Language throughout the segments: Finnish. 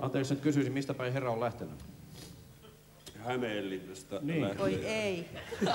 Anteeksi, nyt kysyisin, mistä päin herra on lähtenyt? Hämeenlinnasta. Niin. Oi ei.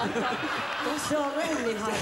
Se on Renni Harri.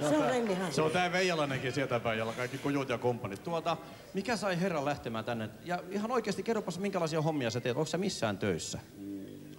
Se on. Se on tää Veijalainenkin sieltä päin, jolla kaikki kujut ja kumppanit. Tuota, mikä sai herran lähtemään tänne? Ja ihan oikeasti kerropas, minkälaisia hommia sä teet. Onko sä missään töissä?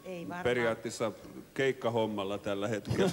Ei varmaan. Periaatteessa keikkahommalla tällä hetkellä.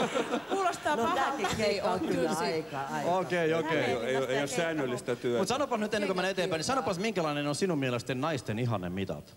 Kuulostaa No pahalta. keikka on kyllä aika, aika. Okei, okei. ei, ole- ei, ole- ei ole säännöllistä työtä. Mutta sanopa nyt ennen kuin menen eteenpäin, niin sanopas minkälainen on sinun mielestä naisten ihanne mitat?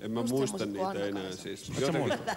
En mä Just muista niitä enää siis. Muista?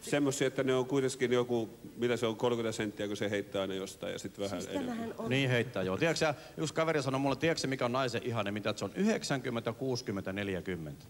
Semmoisia, että ne on kuitenkin joku, mitä se on, 30 senttiä, kun se heittää aina jostain ja sitten vähän Siis enemmän. on... Niin heittää, joo. Tiedätkö yksi kaveri sanoi mulle, tiedätkö mikä on naisen ihanne mitat? Se on 90, 60, 40.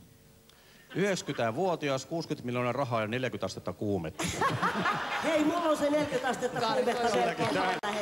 90-vuotias, 60 miljoonaa rahaa ja 40 astetta kuumetta. Hei, mulla on se 40 astetta kuumetta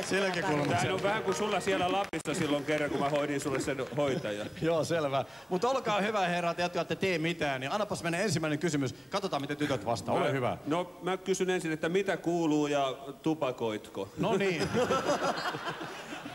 silläkin kuulemma. Tämä on vähän kuin sulla siellä Lapissa silloin kerran, kun mä hoidin sulle sen hoitajan. Joo, selvä. Mutta olkaa hyvä herrat, jotka ette tee mitään. Niin annapas mennä ensimmäinen kysymys. Katsotaan, miten tytöt vastaa. Ole hyvä. No mä kysyn ensin, että mitä kuuluu ja tupakoitko? No niin.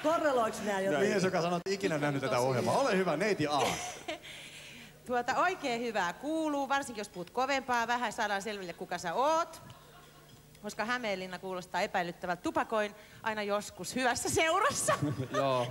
Korreloiks nää jotenkin? Mies, joka sanoo, että ikinä nähnyt tätä ohjelmaa. Ole hyvä, neiti A. Tuota, oikein hyvää kuuluu, varsinkin jos puhut kovempaa, vähän saadaan selville kuka sä oot. Koska Hämeenlinna kuulostaa epäilyttävältä. Tupakoin aina joskus hyvässä seurassa. Joo.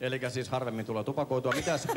Eli siis harvemmin tulee tupakoitua. Mitäs B?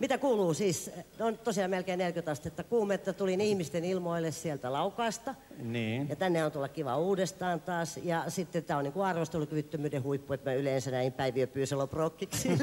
Mitä kuuluu siis? On tosiaan melkein 40 astetta kuumetta. Tulin ihmisten ilmoille sieltä laukaasta. Niin. Ja tänne on tulla kiva uudestaan taas. Ja sitten tämä on niin arvostelukyvyttömyyden huippu, että mä yleensä näin Päiviö Pyysalo prokkiksi.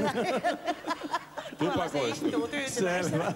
Tupakoista. Selvä.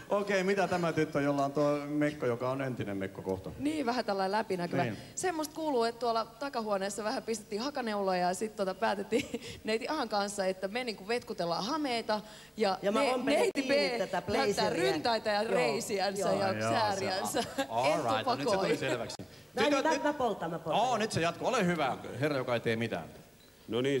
Okei, mitä tämä tyttö, jolla on tuo Mekko, joka on entinen Mekko kohta? Niin, vähän tällainen läpinäkyvä. Niin. Niin. Semmoista kuuluu, että tuolla takahuoneessa vähän pistettiin hakaneuloja ja sitten tota päätettiin neiti Ahan kanssa, että me niinku vetkutellaan hameita ja, Ja mä ne, neiti B tätä näyttää ryntäitä ja Joo. reisiänsä Joo. ja jaa, sääriänsä. All right, no nyt se tuli selväksi. Näin, Tytöt, mä, nyt... mä poltan, mä poltan. Oo, nyt se jatkuu. Ole hyvä, herra, joka ei tee mitään. No niin,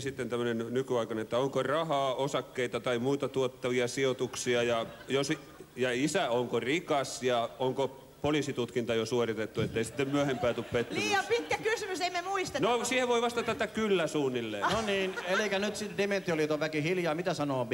sitten tämmöinen nykyaikainen, että onko rahaa, osakkeita tai muita tuottavia sijoituksia ja, jos, ja isä onko rikas ja onko poliisitutkinta jo suoritettu, ettei sitten myöhempää tule pettymys. Liian pitkä kysymys, emme muista. No siihen voi vastata tätä kyllä suunnilleen. No niin, eli nyt sitten Dementioliiton väki hiljaa. Mitä sanoo B?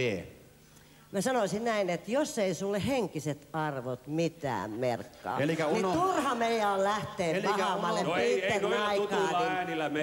Mä sanoisin näin, että jos ei sulle henkiset arvot mitään merkkaa, Elikkä niin uno- turha meidän on lähteä Elikkä vahamalle uno- No ei-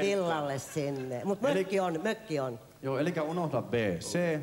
villalle sinne. Mutta Eli- mökki on, mökki on. Joo, eli unohda B. C.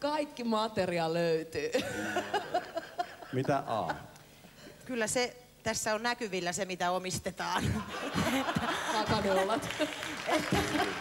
Kaikki materia löytyy. Mitä A? Kyllä se tässä on näkyvillä se, mitä omistetaan. Hakaneulat.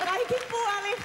Kaikin puolin.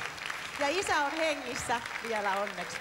Ja isä on hengissä vielä onneksi.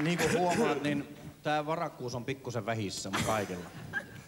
Niin kuin huomaat, niin tämä varakkuus on pikkusen vähissä kaikilla.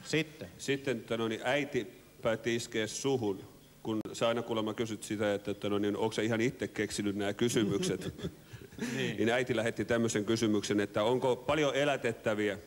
Sitten. Sitten että no, niin äiti päätti iskeä suhun, kun sä aina kuulemma kysyt sitä, että, että no, niin, onko sä ihan itse keksinyt nämä kysymykset. niin. niin äiti lähetti tämmöisen kysymyksen, että onko paljon elätettäviä.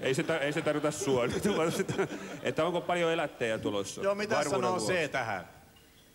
Ei se, ta- ei se tarkoita sua, nyt, vaan sitä, että onko paljon elättejä tulossa. Joo, mitä sanoo vuoksi. C tähän?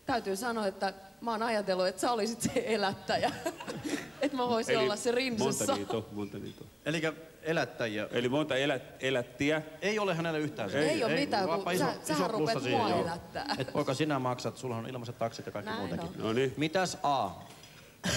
Täytyy sanoa, että mä oon ajatellut, että sä olisit se elättäjä. että mä voisin olla se rinsassa. Monta niitä on, monta niitä on. Eli elättäjiä. Eli monta elät, elättiä. Ei ole hänelle yhtään se. Ei oo mitään, vaapa kun sä- sähän rupeat plussa mua joo. elättää. Et poika, sinä maksat, sulla on ilmaiset taksit ja kaikki Näin muutenkin. No niin. Mitäs A?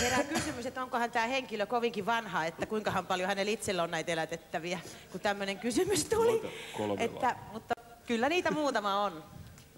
Herää kysymys, että onkohan tämä henkilö kovinkin vanha, että kuinkahan paljon hänellä itsellä on näitä elätettäviä, kun tämmöinen kysymys tuli. Monta? Kolme että, mutta kyllä niitä muutama on.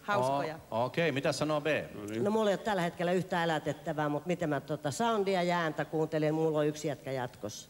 Hauskoja. O- Okei, okay, mitä sanoo B? No mulla ei ole tällä hetkellä yhtään elätettävää, mutta miten mä tota soundia ja ääntä kuuntelen, mulla on yksi jätkä jatkossa.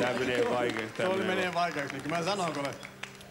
Tämä menee vaikeaksi. tää Tuo menee vaikeaksi, niin kuin mä sanoin, kuule.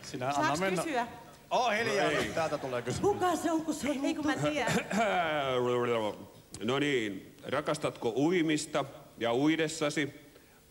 Sinä anna Saaks mennä. kysyä? Oh, hiljaa, nyt täältä tulee kysymys. Kuka se on, kun se on Ei niin kun mä tiedän. No niin, rakastatko uimista ja uidessasi?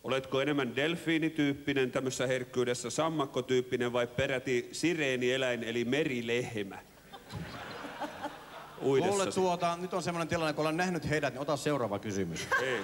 Oletko enemmän delfiinityyppinen tämmöisessä herkkyydessä, sammakkotyyppinen vai peräti sireenieläin eli merilehmä? Kuule tuota, nyt on semmoinen tilanne, kun olen nähnyt heidät, niin ota seuraava kysymys. Ei.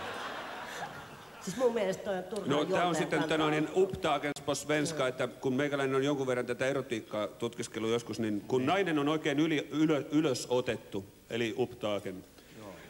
Siis mun mielestä toi on turhaa No tämä on sitten tämä niin upptagens på svenska, että kun meikäläinen on jonkun verran tätä erotiikkaa tutkiskellut joskus, niin kun nainen on oikein yli, ylö, ylös otettu, eli upptagen,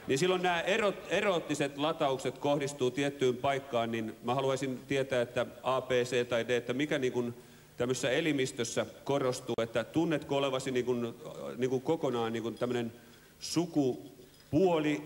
niin silloin nämä erot, eroottiset lataukset kohdistuu tiettyyn paikkaan, niin mä haluaisin tietää, että A, B, C tai D, että mikä niin kuin tämmöisessä elimistössä korostuu, että tunnetko olevasi niin kuin, niin kuin kokonaan niin kuin tämmöinen sukupuoli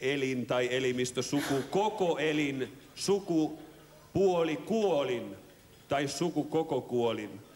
elin tai elimistö, suku, koko elin, suku, puoli, kuolin tai suku, koko kuolin.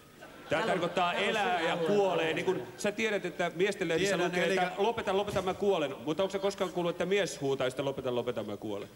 Tämä tarkoittaa elää ja kuolee. Niin kun sä tiedät, että miesten lehdissä lukee, eli- että lopeta, lopeta, mä kuolen. Mutta onko se koskaan kuullut, että mies huutaa sitä lopeta, lopeta, mä kuolen?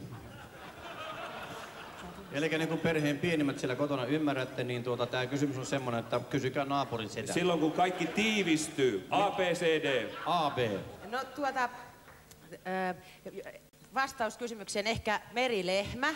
Eli niin kuin perheen pienimmät siellä kotona ymmärrätte, niin tuota, tämä kysymys on semmoinen, että kysykää naapurin sitä. Silloin kun kaikki tiivistyy. A, B, C, D. A, B. No tuota, ö, vastaus kysymykseen ehkä merilehmä.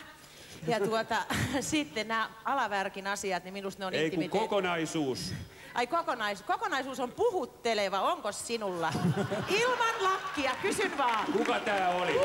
Ja tuota, sitten nämä alavärkin asiat, niin minusta ne on Ei kun kokonaisuus. Ai kokonaisuus. Kokonaisuus on puhutteleva, onko sinulla? Ilman lakkia, kysyn vaan. Kuka tää oli?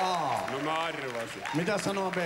A. No mä arvasin. Mitä sanoo B?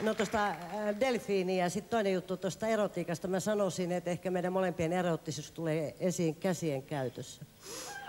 No tuosta delfiiniä ja sitten toinen juttu tuosta erotiikasta. Mä sanoisin, että ehkä meidän molempien erottisuus tulee esiin käsien käytössä.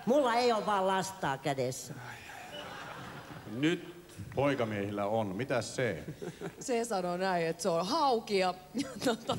Mulla ei ole vaan lastaa kädessä. Nyt Poikamiehillä on. Mitäs se? Se sanoo näin, että se on hauki ja tota,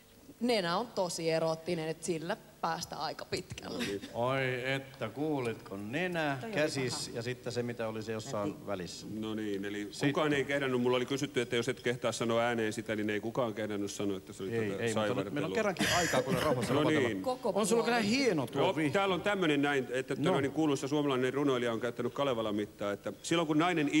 nenä on tosi erottinen, että sillä päästä aika pitkälle. Oi, että kuulitko nenä, Toi oli käsis ja sitten se, mitä oli se jossain välissä. No niin, eli Sitten. kukaan ei kehdannut. Mulla oli kysytty, että jos et kehtaa sanoa ääneen sitä, niin ei kukaan kehdannut sanoa, että se oli Ei, tätä ei, mutta nyt meillä on kerrankin aikaa, kun rauhassa No niin. Koko On sulla kyllä hieno tuo vihje. täällä on tämmöinen näin, että No. no. niin kuuluisa suomalainen runoilija on käyttänyt Kalevalan mittaa, että silloin kun nainen Nyt se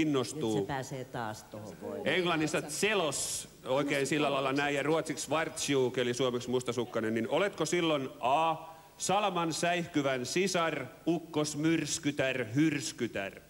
innostuu, pääsee taas tuohon voimaan. englannissa tselos, oikein sillä lailla näin, ja ruotsiksi svartsjuk, eli suomeksi mustasukkainen, niin oletko silloin A, salaman säihkyvän sisar, ukkos myrskytär, hyrskytär.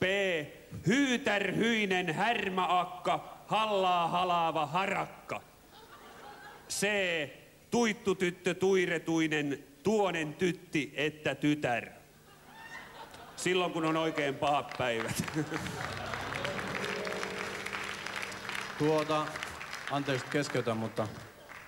B, hyytärhyinen härmäakka, hallaa halaava harakka. C, tuittutyttö tuiretuinen, tuonen tytti että tytär. Silloin kun on oikein pahat päivät. Tuota, anteeksi keskeytän, mutta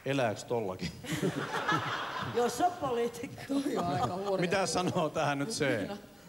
elääks tollakin? Jos on poliitikko. Toi on aika hurja. Mitä sanoo tähän nyt se?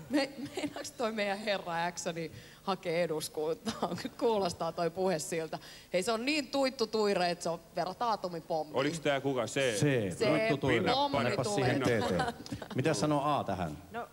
Me, meinaaks toi meidän herra X niin hakee eduskuntaan? Kuulostaa toi puhe siltä. Hei se on niin tuittu tuire, että se on verrataan atomipommi. Oliko tää kuka? C? Se, Se Tuittu Tuire. pommi siihen TT. Mitä sanoo A tähän? No,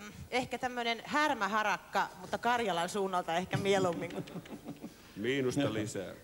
mm, ehkä tämmönen härmäharakka, mutta Karjalan suunnalta ehkä mieluummin. Miinusta lisää.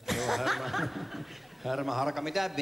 Härmä harka, mitä B?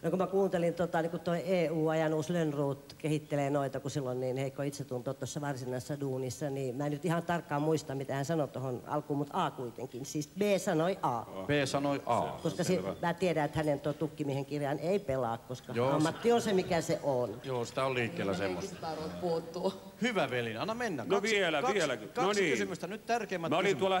No kun mä kuuntelin, tota, niin kun toi EU-ajan uusi Lönnruut kehittelee noita, kun silloin niin heikko itsetunto tuossa varsinaisessa duunissa, niin mä en nyt ihan tarkkaan muista, mitä hän sanoi tuohon alkuun, mutta A kuitenkin. Siis B sanoi A. B sanoi A. Koska si- mä tiedän, että hänen tuo tukkimiehen kirjaan ei pelaa, koska Joo, ammatti on se, mikä se on. Joo, sitä on liikkeellä semmoista. Puuttuu. Hyvä veli, anna mennä. No vielä, kaksi, vieläkin. Kaksi No niin. kysymystä, nyt tärkeimmät Mä olin kysymykset. tuolla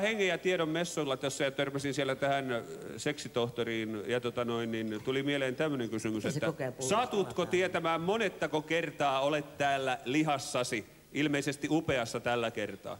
hengen ja tiedon messuilla tässä ja törmäsin siellä tähän seksitohtoriin ja tota noin, niin tuli mieleen tämmöinen kysymys, se että satutko tietämään monettako kertaa olet täällä lihassasi? Ilmeisesti upeassa tällä kertaa.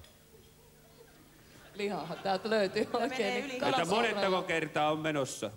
Lihahan täältä löytyy oikein. yli niin Että monettako kertaa on menossa?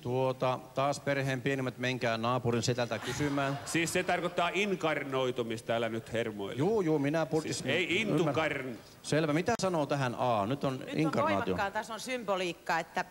Tuota, taas perheen pienimmät menkää naapurin setältä kysymään. Siis se tarkoittaa inkarnoitumista, älä nyt hermoile. Juu, juu, minä purkis... Siis ei intukarn. Selvä, mitä sanoo tähän A? Nyt on Nyt on inkarnaatio. voimakkaan tason symboliikka, että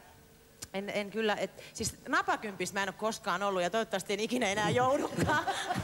en, en kyllä, et, siis napakympistä mä en ole koskaan ollut ja toivottavasti en ikinä enää joudukaan.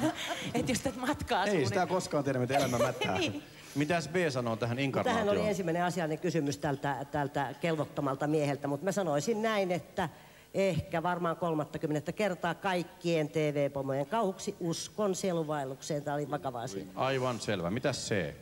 että jos tätä matkaa Ei sitä koskaan tiedä, mitä elämä mättää. Niin. Mitäs B sanoo tähän Tähän oli inkarnaatioon? ensimmäinen asiallinen kysymys tältä, tältä kelvottomalta mieheltä, mutta mä sanoisin näin, että ehkä varmaan 30 kertaa kaikkien TV-pomojen kauhuksi uskon sielunvaellukseen. Tämä oli vakava asia. Aivan selvä. Mitäs C?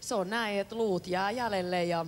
Se on näin, että luut jää jäljelle ja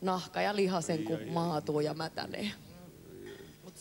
nahka ja lihasen kun maatuu ja mätänee.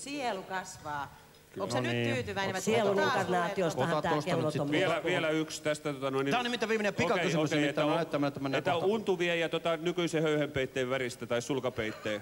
Sielu kasvaa. Onko No se nyt niin. tyytyväinen? vai Sielun taas tulee inkarnaatiostahan tämä nyt mies Vielä, vielä yksi tästä. Tota, noin, Tää on nimittäin viimeinen pikakysymys, okei, nimittäin että on on- näyttämään, että on untuvien ja tota, nykyisen höyhenpeitteen väristä tai sulkapeitteen.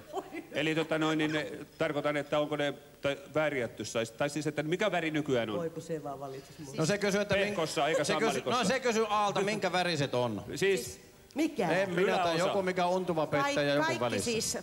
Eli tota, noin, niin, ne- tarkoitan, että onko ne tai, vääriätty, tai, tai siis, että mikä väri nykyään on? Voi kun se vaan valitsis mua. No se kysyy, että... Pehkossa, eikä se kysy. No se kysyy Aalta, minkä väriset on. Siis, Mikä? En minä tai joku, mikä on untuva Kaik- peittäjä ja joku kaikki välissä. siis No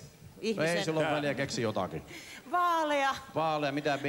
ihmisen ei silloin väliä, keksi jotakin. vaalea. Vaalea, mitä B?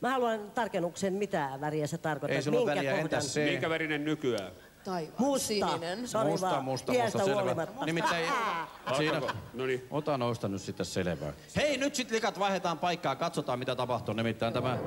Mä haluan tarkennuksen, mitä väriä se tarkoittaa. Ei sulla minkä väliä, kohdan. entäs C? minkä värinen nykyään? Taivaan Musta. sininen. Sori musta, vaan, musta, iästä musta, selvä. huolimatta. Nimittäin siinä, Alkako? No niin. ota noista nyt sitten selvää. Hei, nyt sit likat vaihdetaan paikkaa, katsotaan mitä tapahtuu. Nimittäin tämä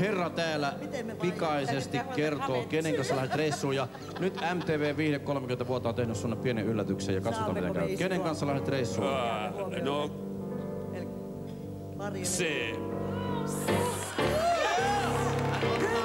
herra täällä pikaisesti kertoo, kenen kanssa lähdet reissuun. Ja nyt MTV Viihde 30 vuotta on tehnyt sulle pienen yllätyksen ja katsotaan Saammeko miten me käy. Kenen kanssa lähdet reissuun? No, Se.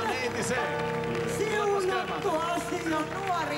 Neiti se. Siunattu asia. Nuori.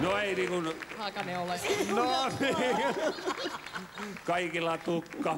No ei niin kuin Hakane ole. No niin. kaikilla tukka.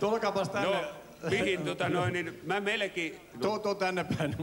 Tulkaapas tänne. No, mihin tota noin, niin mä melkein... No, Tuo, tuo tänne päin.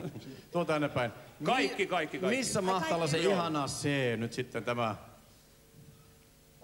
Tuo tänne päin. Kaikki, kaikki, kaikki. Missä mahtaa se ihana C nyt sitten tämä?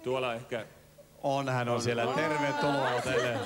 tuolla ehkä... On, hän on siellä. Tervetuloa teille.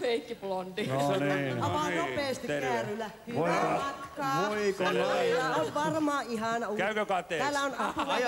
Feikki blondi. No niin. Avaa niin, nopeasti terve. kääryllä. Voi, Hyvää matkaa. voiko? Meillä on varmaan ihana uusi. Käykö kateeksi? Täällä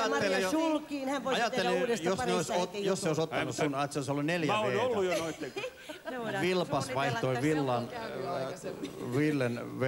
on Maria jo- Sulkiin. Hän voisi tehdä uudesta jos, ne olisi, parissa ot, jos se olisi ottanut sun, että se olisi ollut neljä Mä oon ollut jo noitten. Vilpas vaihtoi Villan, Käynyt aikaisemmin. Villen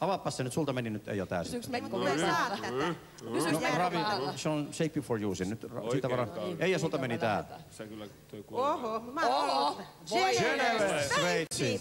Avaapas se nyt, sulta meni nyt ei ole täysin. Pysyks Mekko joku. Me päällä? saa tätä. Pysyks No, Ravi, se on shape for using. Nyt ra- siitä vara. kauan. Ei, ja sulta meni tää. Sä kyllä toi kuuluu. Oho, mä oon Oho, ollut. voi Geneve, Sveitsi.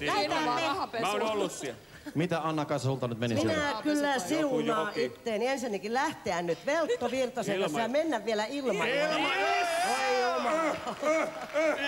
Mä oon ollut siellä. Mitä Anna kanssa sulta nyt meni siellä? Minä kyllä Joku siunaan johonkin. itteeni. Ensinnäkin lähteä nyt Veltto Virtasen kanssa ja Ilman. mennä vielä ilman.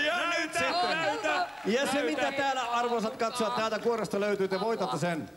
Ja nyt sitten. Ja se mitä täällä arvoisat katsojat täältä kuoresta löytyy, te voitatte sen.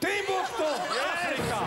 Timbuktu! Afrika!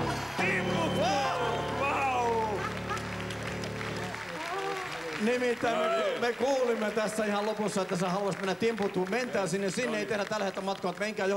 Nimittäin me, me kuulimme tässä ihan lopussa, että sä haluaisit mennä Timbuktuun. Mentää sinne, sinne ei tehdä tällä hetkellä matkaa, menkää jo